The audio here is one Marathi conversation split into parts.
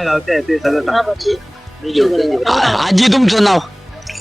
कोण्या गावचे आहे ते सगळं सांगा. आ- आजी तुमचं नाव?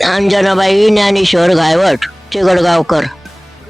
अंजनाबाई ज्ञानेश्वर गायवट चिगडगावकर.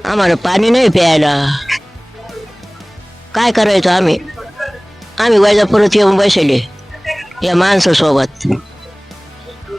आम्हाला पाणी नाही प्यायला. काय करायचं आम्ही? आम्ही वैजापुरात येऊन बसले या माणसासोबत.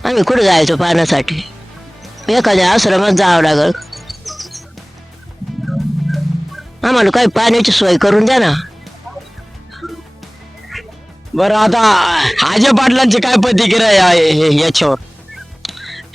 आम्ही कुठे जायचो पाण्यासाठी? एखाद्या आश्रमात जावं लागल. आम्हाला काही पाण्याची सोय करून द्या ना. बरं आता अजय पाटलांची काय प्रतिक्रिया आहे याच्यावर?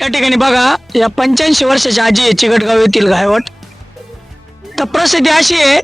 या ठिकाणी बघा या पंच्याऐंशी वर्षाची आजी आहे चिकटगाव येथील गायवट. तर प्रसिद्धी अशी आहे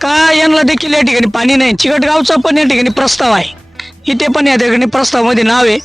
का यांना देखील या ठिकाणी पाणी नाही? चिकटगावचा पण या ठिकाणी प्रस्ताव आहे. इथे पण या ठिकाणी प्रस्तावामध्ये नाव आहे.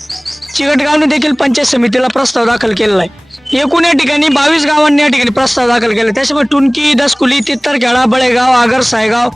चिकटगावने देखील पंचायत समितीला प्रस्ताव दाखल केलेला आहे. एकूण या ठिकाणी बावीस गावांनी या ठिकाणी प्रस्ताव दाखल केला. त्याच्यामुळे टुनकी दसकुली तित्तरखेडा बळेगाव आगर सायगाव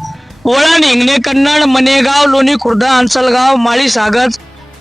वळण हिंगणे कन्नड मनेगाव लोणी खुर्द अंसलगाव माळी सागज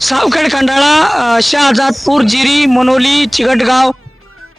सावखेड खंडाळा शहाजादपूर जिरी मनोली चिकटगाव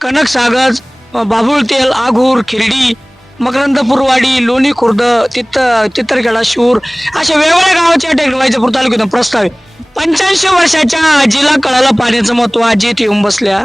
कनक सागज बाबुळतेल आघूर खिरडी मकरंदपूरवाडी लोणी खुर्द तित्त तित्तरखेडा शूर अशा वेगवेगळ्या गावाच्या टेक्नॉलॉजीपूर तालुक्यातून प्रस्ताव आहे. पंच्याऐंशी वर्षाच्या आजीला कळाला पाण्याचं महत्त्व आजी इथे येऊन बसल्या.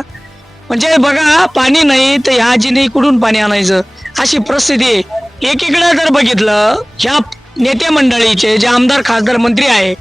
म्हणजे बघा पाणी नाही तर ह्या आजीने कुठून पाणी आणायचं. अशी परिस्थिती आहे. एकीकडे जर बघितलं ह्या नेते मंडळीचे जे आमदार खासदार मंत्री आहे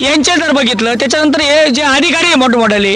यांचे जर बघितलं त्याच्यानंतर हे जे अधिकारी आहे मोठमोठाले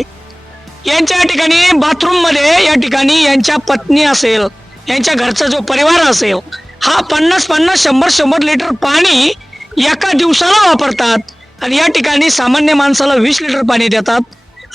यांच्या या ठिकाणी बाथरूममध्ये या ठिकाणी यांच्या पत्नी असेल यांच्या घरचा जो परिवार असेल हा पन्नास पन्नास शंभर शंभर लिटर पाणी एका दिवसाला वापरतात आणि या ठिकाणी सामान्य माणसाला वीस लिटर पाणी देतात.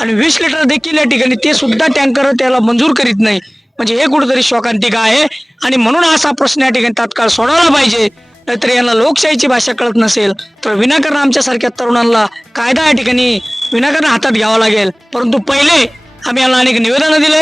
आणि वीस लिटर देखील या ठिकाणी ते सुद्धा टँकर त्याला मंजूर करीत नाही. म्हणजे हे कुठेतरी शोकांतिका आहे. आणि म्हणून असा प्रश्न या ठिकाणी तात्काळ सोडवला पाहिजे. नाहीतर यांना लोकशाहीची भाषा कळत नसेल तर विनाकारण आमच्यासारख्या तरुणांना कायदा या ठिकाणी विनाकारण हातात घ्यावा लागेल. परंतु पहिले आम्ही यांना अनेक निवेदनं दिले.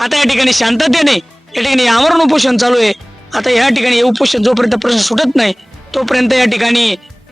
आता या ठिकाणी शांततेने या ठिकाणी आमरण उपोषण चालू आहे. आता या ठिकाणी हे उपोषण जोपर्यंत प्रश्न सुटत नाही तोपर्यंत या ठिकाणी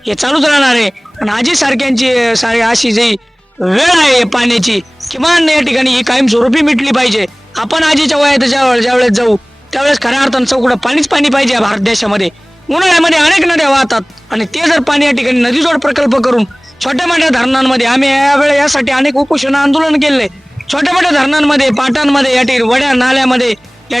हे चालूच राहणार आहे. आणि आजी सारख्यांची सारी अशी जी वेळ आहे पाण्याची किमान या ठिकाणी ही कायमस्वरूपी मिटली पाहिजे. आपण आजीच्या वयात ज्या ज्यावेळेस जाऊ त्यावेळेस खऱ्या अर्थानं चौकडं पाणीच पाणी पाहिजे या भारत देशामध्ये. उन्हाळ्यामध्ये अनेक नद्या वाहतात आणि ते जर पाणी या ठिकाणी नदीजोड प्रकल्प करून छोट्या मोठ्या धरणांमध्ये आम्ही यावेळेस यासाठी अनेक उपोषण आंदोलन केले. छोट्या मोठ्या धरणांमध्ये पाटांमध्ये या ठिकाणी वड्या नाल्यामध्ये या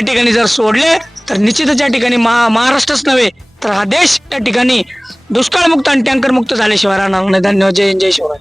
ठिकाणी जर सोडले तर निश्चितच या ठिकाणी महा महाराष्ट्रच नव्हे तर हा देश या ठिकाणी दुष्काळमुक्त आणि टँकर मुक्त झाल्याशिवाय राहणार नाही. धन्यवाद. जय जय शिवराय.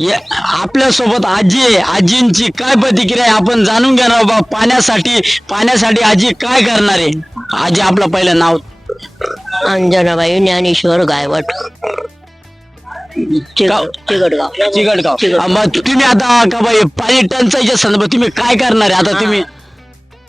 आपल्यासोबत आजी आहे. आजींची काय प्रतिक्रिया आहे आपण जाणून घेणार बा. पाण्यासाठी पाण्यासाठी आजी काय करणार आहे? आजी आपलं पहिलं नाव. अंजनाबाई ज्ञानेश्वर गायवट. चिकटगाव हा, मग तुम्ही आता का बाई पाणी टंचाईच्या संदर्भात तुम्ही काय करणार आहे? आता तुम्ही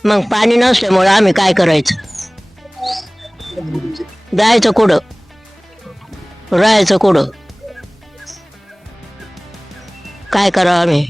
मग पाणी नसल्यामुळे आम्ही काय करायचं? जायचं कुठं? राहायचं कुठं? काय करावं आम्ही?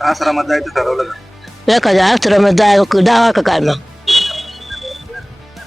आश्रमात जायचं ठरवलं का? एखाद्या आश्रमात जाय जावा का काय मग?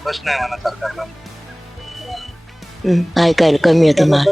प्रश्न आहे म्हणा सरकारला. हं, ऐकायला कमी येतं मला